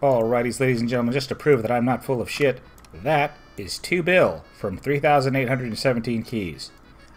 Alrighties, ladies and gentlemen, just to prove that I'm not full of shit, that is 2 bill from 3,817 keys.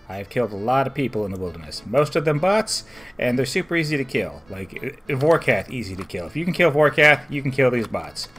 I have killed a lot of people in the wilderness. Most of them bots, and they're super easy to kill. Like, Vorkath, easy to kill. If you can kill Vorkath, you can kill these bots.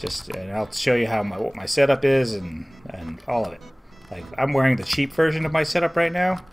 Just, and I'll show you how my, what my setup is and, and all of it. Like, I'm wearing the cheap version of my setup right now.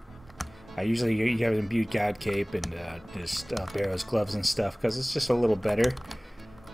I usually you have an imbued God cape and uh, just uh, Barrow's gloves and stuff because it's just a little better.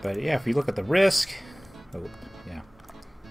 But yeah, if you look at the risk, oh yeah,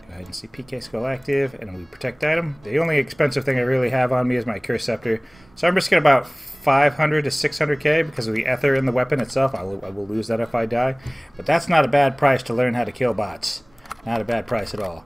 go ahead and see PK skull active, and we protect item. The only expensive thing I really have on me is my Curse Scepter, so I'm risking about 500 to 600k because of the ether in the weapon itself. I will, I will lose that if I die, but that's not a bad price to learn how to kill bots. Not a bad price at all.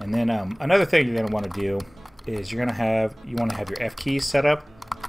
And then um, another thing you're going to want to do is you're going to have you want to have your F keys set up.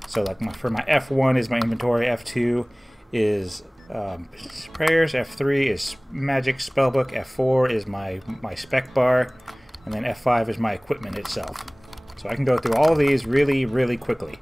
So like my, for my F1 is my inventory, F2 is um, prayers, F3 is magic spellbook, F4 is my, my spec bar, and then F5 is my equipment itself. So I can go through all of these really, really quickly,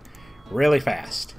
really fast.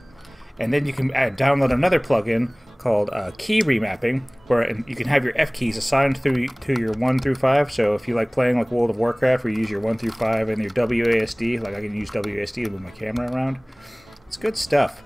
And then you can add, download another plugin called uh, key remapping, where you can have your F keys assigned through to your 1 through 5. So if you like playing like World of Warcraft, where you use your 1 through 5 and your WASD, like I can use WASD to move my camera around. It's good stuff.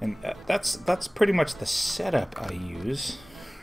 And uh, that's that's pretty much the setup I use,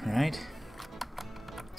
right?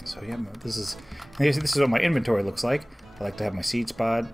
So yeah, this is this is what my inventory looks like. I like to have my seed pod,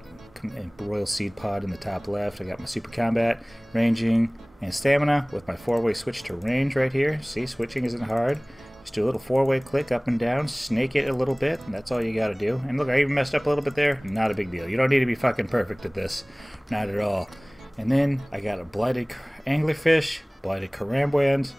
royal seed pod in the top left. I got my super combat, ranging, and stamina with my four-way switch to range right here. See, switching isn't hard. Just do a little four-way click up and down, snake it a little bit, and that's all you gotta do. And look, I even messed up a little bit there. Not a big deal. You don't need to be fucking perfect at this. Not at all. And then I got a blighted anglerfish, blighted karambwans.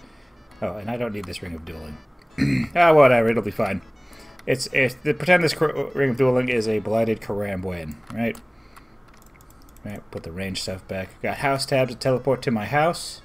Oh, and I don't need this ring of dueling. ah, whatever, it'll be fine. It's, it's the, pretend this ring of dueling is a blighted karambwan, right? Right, put the range stuff back. Got house tabs to teleport to my house.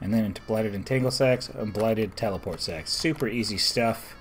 And then into blighted entangle sacks and blighted teleport sacks. Super easy stuff.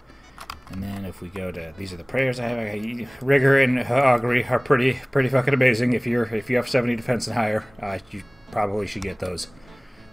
And then if we go to these are the prayers I have. Rigor and augury are pretty pretty fucking amazing. If you're if you have 70 defense and higher, uh, you probably should get those.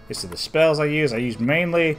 These are the spells I use. I use mainly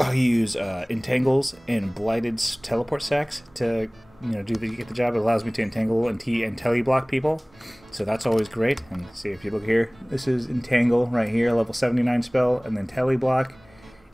I use uh, entangles and blighted teleport sacks to you know do the get the job. It allows me to entangle and t and teleblock people, so that's always great. And see if you look here, this is entangle right here, level 79 spell, and then teleblock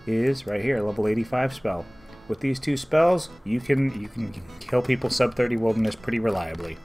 is right here, level 85 spell. With these two spells, you can you can kill people sub 30 wilderness pretty reliably.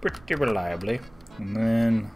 Pretty reliably. And then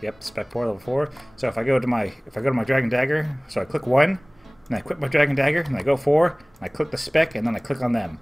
yep, spec 4 level 4. So if I go to my if I go to my dragon dagger, so I click 1, and I equip my dragon dagger, and I go 4, and I click the spec and then I click on them.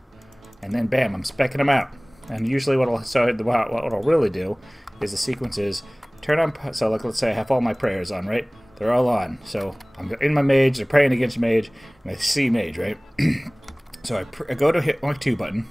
And then bam, I'm specking them out. And usually what I'll so what, what I'll really do is the sequence is turn on so like let's say I have all my prayers on, right? They're all on. So I'm in my mage, they're praying against mage, and I see mage, right? So I, I, go to hit my 2 button,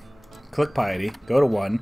click Piety, go to 1,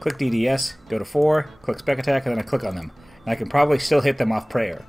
click DDS, go to 4, click Spec Attack, and then I click on them. And I can probably still hit them off Prayer.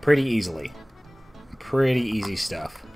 Pretty easily. Pretty easy stuff.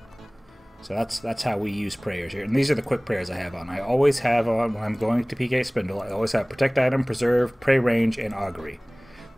So that's that's how we use prayers here. And these are the quick prayers I have on. I always have on when I'm going to PK Spindel, I always have Protect Item, Preserve, Pray Range, and Augury.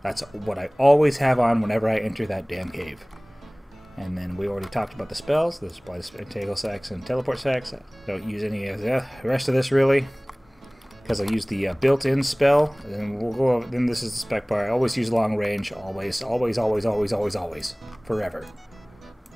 That's what I always have on whenever I enter that damn cave. And then we already talked about the spells. This applies to Entangle Sacks and Teleport Sacks. I don't use any of the rest of this really. Because I'll use the uh, built-in spell. And we'll go over, then this is the spec bar. I always use long range. Always, always, always, always, always, always. Forever.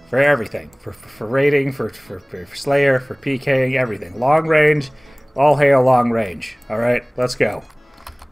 For everything. For, for, for raiding, for, for, for Slayer, for PKing, everything. Long range. All hail long range. Alright, let's go.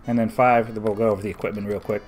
And then five, we'll go over the equipment real quick.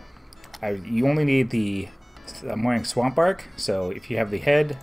I, you only need the I'm wearing Swamp Bark, so if you have the head,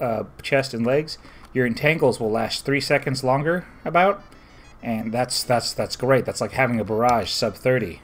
uh, chest, and legs, your entangles will last three seconds longer, about, and that's that's that's great. That's like having a barrage sub 30.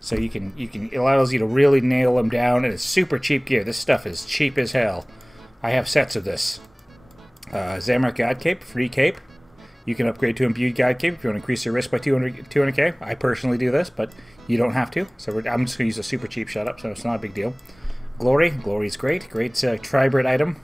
So you can you can it allows you to really nail them down, and it's super cheap gear. This stuff is cheap as hell. I have sets of this. Uh, God Cape, free cape. You can upgrade to Imbued God Cape if you want to increase your risk by 200, 200k. I personally do this, but you don't have to. So I'm just going to use a super cheap setup, so it's not a big deal. Glory. Glory's great. Great uh, Tribrid item.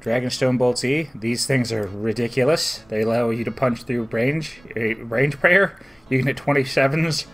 Dragonstone Bolts E. These things are ridiculous. They allow you to punch through range. range prayer. You can hit 27s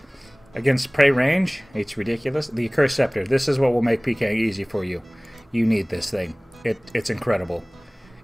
against pray range. It's ridiculous. The Curse Scepter. This is what will make PK easy for you. You need this thing. It, it's incredible.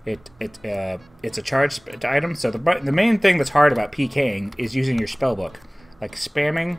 It it uh, it's a charged item. So the the main thing that's hard about PKing is using your spell book, like spamming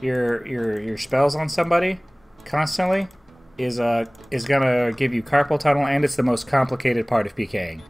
your your your spells on somebody constantly is uh is gonna give you carpal tunnel, and it's the most complicated part of PKing.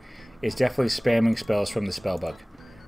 It's definitely spamming spells from the spell book.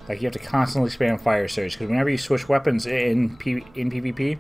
Like you have to constantly spam fire surge because whenever you switch weapons in P in PvP,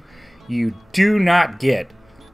you do not get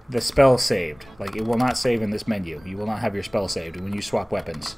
the spell saved. Like it will not save in this menu. You will not have your spell saved when you swap weapons.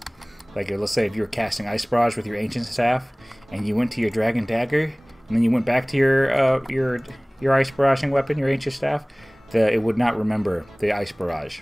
Like let's say if you were casting Ice Barrage with your Ancient Staff, and you went to your Dragon Dagger, and then you went back to your uh, your your Ice Barraging weapon, your Ancient Staff, the, it would not remember the Ice Barrage.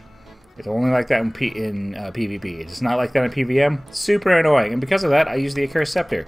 It's only like that in, P, in uh, PvP. It's not like that in PVM. Super annoying, and because of that, I use the Accursed Scepter.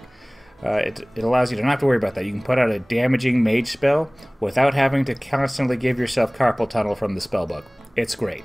Uh, it, it allows you to not have to worry about that. You can put out a damaging mage spell without having to constantly give yourself carpal tunnel from the spellbook. It's great.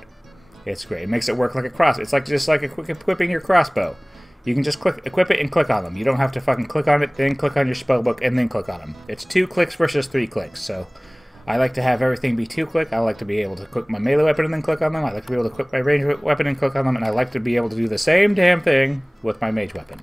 It's great. It makes it work like a cross. It's like just like a quick equipping your crossbow. You can just click, equip it and click on them. You don't have to fucking click on it, then click on your spellbook, and then click on them. It's two clicks versus three clicks. So I like to have everything be two click. I like to be able to click my melee weapon and then click on them. I like to be able to click my range weapon and click on them. And I like to be able to do the same damn thing with my mage weapon.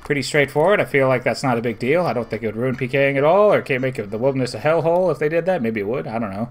Pretty straightforward. I feel like that's not a big deal. I don't think it would ruin PKing at all, or can't make the wilderness a hellhole if they did that. Maybe it would. I don't know.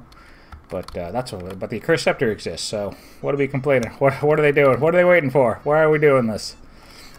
But uh, that's what. But the Accursed Scepter exists. So what are we complaining? What What are they doing? What are they waiting for? Why are we doing this?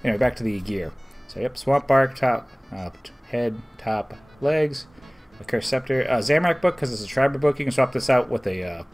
Anyway, back to the gear. So, yep, Swamp Bark, top, uh, head, top, legs, Accursed Scepter. Uh, Zamorak book, because it's a Tribrid book, you can swap this out with a uh,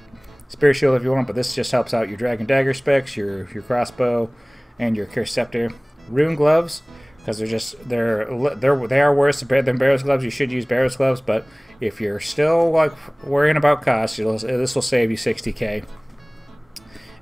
Spirit Shield if you want, but this just helps out your Dragon Dagger specs, your your crossbow, and your Accursed Scepter. Rune Gloves, because they're just, they're, they're, they are worse than Barrow's Gloves. You should use Barrow's Gloves, but if you're still like worrying about cost, this will save you 60k.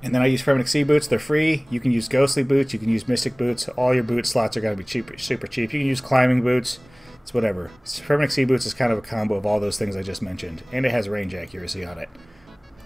And then I use Fremennik Sea Boots. They're free. You can use Ghostly Boots. You can use Mystic Boots. All your boot slots are going to be cheap, super cheap. You can use Climbing Boots. It's whatever. Fremennik Sea Boots is kind of a combo of all those things I just mentioned. And it has range accuracy on it.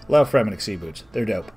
Love Fremennik Sea Boots. They're dope.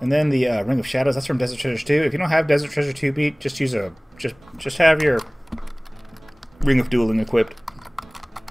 And then the uh, Ring of Shadows. That's from Desert Treasure 2. If you don't have Desert Treasure 2 beat, just use a... Just just have your Ring of Dueling equipped.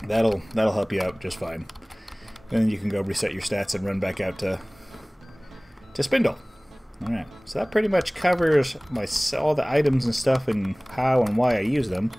That'll that'll help you out just fine. And then you can go reset your stats and run back out to to Spindel. Alright, so that pretty much covers my all the items and stuff and how and why I use them.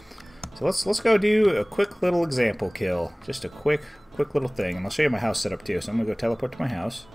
So let's let's go do a quick little example kill. Just a quick quick little thing. And I'll show you my house setup too. So I'm gonna go teleport to my house.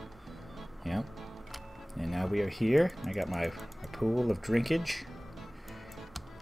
Yep. And now we are here. I got my, my pool of drinkage.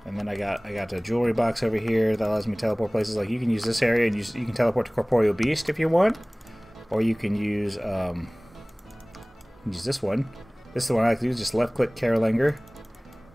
And then I got I got a jewelry box over here that allows me to teleport places. Like you can use this area and use, you can teleport to Corporeal Beast if you want. Or you can use um, use this one. This is the one I like to use. Just left click Carrallanger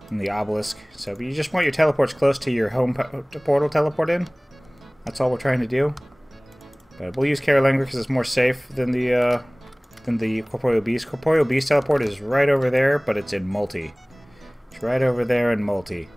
and the obelisk. So you just want your teleports close to your home portal teleport in. That's all we're trying to do. But we'll use Carrallanger because it's more safe than the uh, than the Corporeal Beast. Corporeal Beast teleport is right over there, but it's in multi. It's right over there in multi.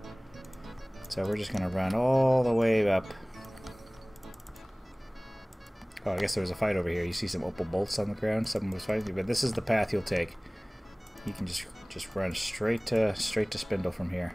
So we're just going to run all the way up Oh, I guess there was a fight over here. You see some opal bolts on the ground. Someone was fighting, but this is the path you'll take. You can just just run straight to straight to Spindel from here.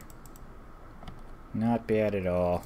Not bad at all.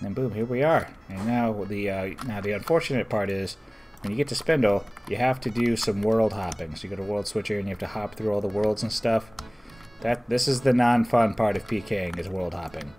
And boom, here we are. And now the uh, now the unfortunate part is when you get to Spindel, you have to do some world hopping. So you go to World Switcher and you have to hop through all the worlds and stuff. That this is the non-fun part of PKing is world hopping.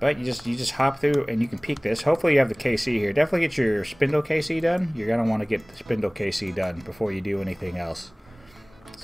But you just you just hop through and you can peek this. Hopefully you have the KC here. Definitely get your spindel KC done. You're to want to get the spindel KC done before you do anything else.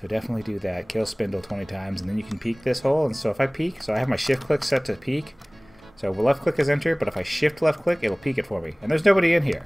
So definitely do that. Kill spindel 20 times and then you can peek this hole. And so if I peek, so I have my shift click set to peek. So left click is enter, but if I shift left click, it'll peek it for me. And there's nobody in here.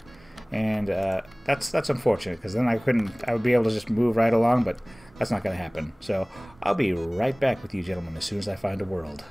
And uh, that's that's unfortunate because then I couldn't, I would be able to just move right along, but that's not going to happen. So I'll be right back with you gentlemen as soon as I find a world.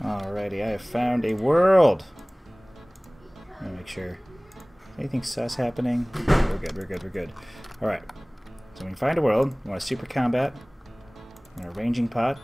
Alrighty, I have found a world. Let me make sure. Anything sus happening? We're good, we're good, we're good. Alright. So when you find a world, want a super combat, a ranging pot,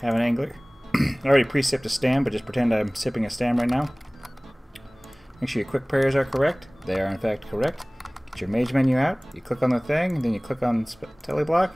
have an angler. I already pre-sipped a stam, but just pretend I'm sipping a stam right now. Make sure your quick prayers are correct. They are in fact correct. Get your mage menu out. You click on the thing, then you click on teleblock.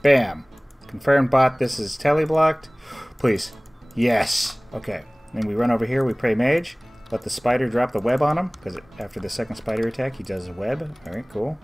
Bam! Confirmed bot, this is teleblocked. Please, Yes. Okay. Then we run over here, we pray mage. Let the spider drop the web on him, because after the second spider attack, he does a web. Alright, cool.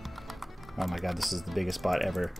Oh my god, this is the biggest bot ever.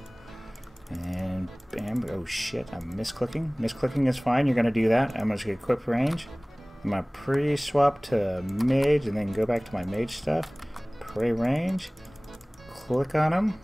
And bam. Oh shit, I'm misclicking. Misclicking is fine. You're to do that. I'm to equip range. I'm to pre-swap to mage and then go back to my mage stuff. Pray range. Click on him.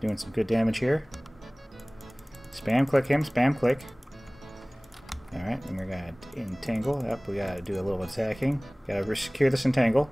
Doing some good damage here. Spam click him. Spam click. Alright, and we're to entangle. Yep, we got to do a little attacking. Got to secure this entangle.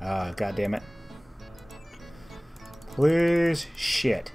Ah, uh, god damn it. Please. Shit.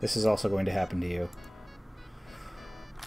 This is also going to happen to you.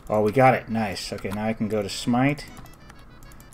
Oh, we got it. Nice. Okay, now I can go to Smite.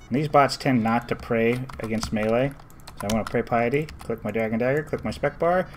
And these bots tend not to pray against melee. So I want to pray Piety. Click my Dragon Dagger. Click my Spec Bar.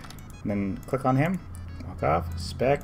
And then click on him. Walk off. Spec.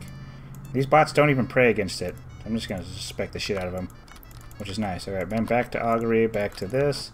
These bots don't even pray against it. I'm just going to spec the shit out of them. Which is nice. Alright, then back to Augury. Back to this.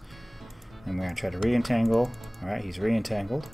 And we're going to try to re-entangle. Alright, he's re-entangled.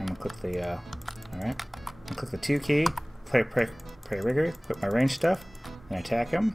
I'm to click the... Uh, Alright. click the 2 key play, play rigor, put my range stuff, and attack him.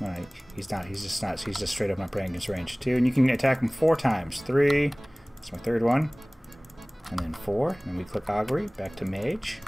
No, he's not. He's just not. He's just straight up not praying against range. Two, and you can attack him four times. Three. That's my third one. And then four. And then we click Augury. Back to Mage.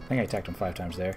I think I attacked him five times there.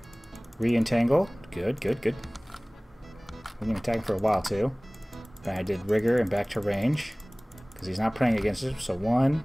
Re-entangle. Good, good, good. We're to attack him for a while, too. But I did Rigor and back to range. Because he's not praying against it. So one,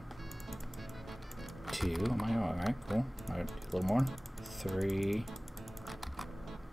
two. I alright? Cool. Alright, a little more. Three.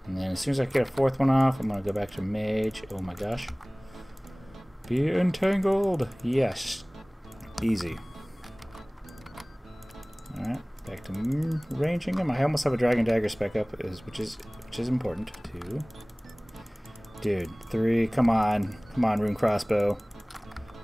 And then as soon as I get a fourth one off, I'm gonna go back to mage. Oh my gosh. Be entangled. Yes. Easy. Alright, back to ranging him. I almost have a dragon dagger spec up, is which is which is important. Two. Dude, three. Come on, come on, rune crossbow.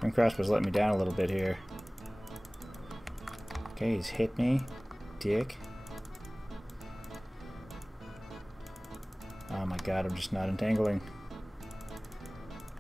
Rune crossbow's letting me down a little bit here. Okay, he's hit me. Dick. Oh my god, I'm just not entangling.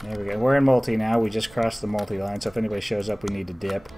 There we go. We're in multi now. We just crossed the multi line, so if anybody shows up, we need to dip.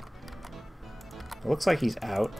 It looks like he's out.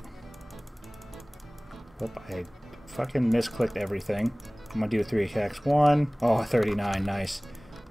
Oop, I fucking misclicked everything. I'm gonna do three attacks. One. Oh, 39. Nice.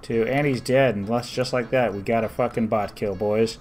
Two. And he's dead. And let's just like that. We got a fucking bot kill, boys.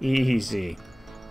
Easy.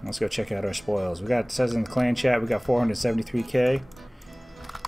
Let's go check out our spoils. We got, says in the clan chat, we got 473k.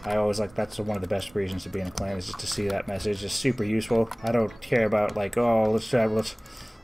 I always like, that's one of the best reasons to be in a clan, is just to see that message. It's super useful. I don't care about, like, oh, let's have, let's,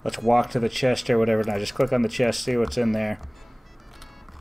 let's walk to the chest or whatever. Now just click on the chest, see what's in there.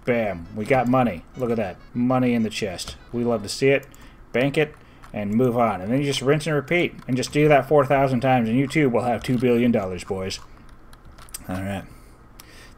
Bam, we got money. Look at that, money in the chest. We love to see it, bank it, and move on. And then you just rinse and repeat, and just do that 4,000 times, and you too will have $2 billion, boys. All right.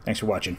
Thanks for watching.